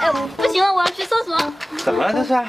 哎，不行了，我要去厕所。怎么了这是？啊，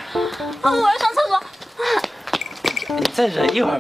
我要上厕所。你再忍一会儿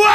滚！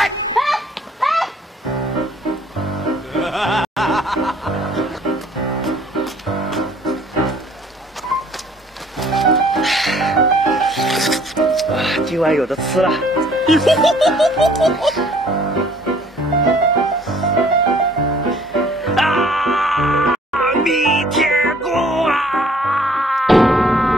今晚有的吃了。啊，弥天公啊！